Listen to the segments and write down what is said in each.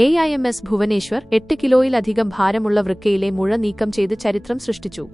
A I M S Bhubaneswar എട്ട് കിലോയിലധികം ഭാരമുള്ള വൃക്കയിലെ മുഴ നീക്കം ചെയ്ത് ചരിത്രം സൃഷ്ടിച്ചു.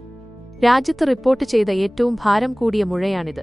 രാജ്യത്ത് റിപ്പോർട്ട് ചെയ്ത ഏറ്റവും ഭാരം കൂടിയ മുഴയാണിത്.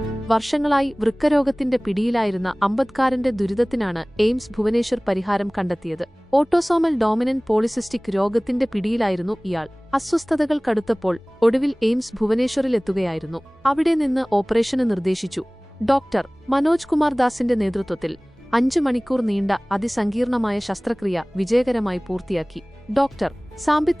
വർഷങ്ങളായി വൃക്കരോഗത്തിന്റെ പിടിയിലായിരുന്ന അമ്പത്കാരന്റെ ദുരിതത്തിനാണ് എയിംസ് ഭുവനേശ്വർ പരിഹാരം കണ്ടെത്തിയത്. ഓട്ടോസോമൽ ഡോമിനന്റ് പോളിസിസ്റ്റിക് രോഗത്തിന്റെ പിടിയിലായിരുന്നു ഇയാൾ. അസ്വസ്ഥതകൾ കടുത്തപ്പോൾ ഒടുവിൽ എയിംസ് ഭുവനേശ്വറിലെത്തുകയായിരുന്നു. അവിടെ നിന്ന് ഓപ്പറേഷന് നിർദ്ദേശിച്ചു. ഡോക്ടർ മനോജ് കുമാർ ദാസിന്റെ നേതൃത്വത്തിൽ അഞ്ചു മണിക്കൂർ നീണ്ട അതിസങ്കീർണമായ ശസ്ത്രക്രിയ വിജയകരമായി പൂർത്തിയാക്കി. ഡോക്ടർ സാംബിത്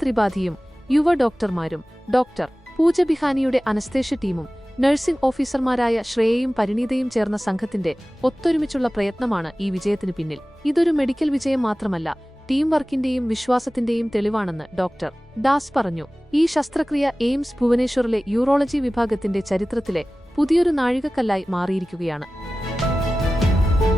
ത്രിപാഠിയും യുവ ഡോക്ടർമാരും ഡോക്ടർ പൂജ ബിഹാനിയുടെ അനസ്തേഷ്യ ടീമും നഴ്സിംഗ് ഓഫീസർമാരായ ശ്രേയയും പരിണീതയും ചേർന്ന സംഘത്തിന്റെ ഒത്തൊരുമിച്ചുള്ള പ്രയത്നമാണ് ഈ വിജയത്തിന് പിന്നിൽ. ഇതൊരു മെഡിക്കൽ വിജയം മാത്രമല്ല ടീം വർക്കിന്റെയും വിശ്വാസത്തിന്റെയും തെളിവാണെന്ന് ഡോക്ടർ ദാസ് പറഞ്ഞു. ഈ ശസ്ത്രക്രിയ എയിംസ് ഭുവനേശ്വറിലെ യൂറോളജി വിഭാഗത്തിന്റെ ചരിത്രത്തിലെ പുതിയൊരു നാഴികക്കല്ലായി മാറിയിരിക്കുകയാണ്.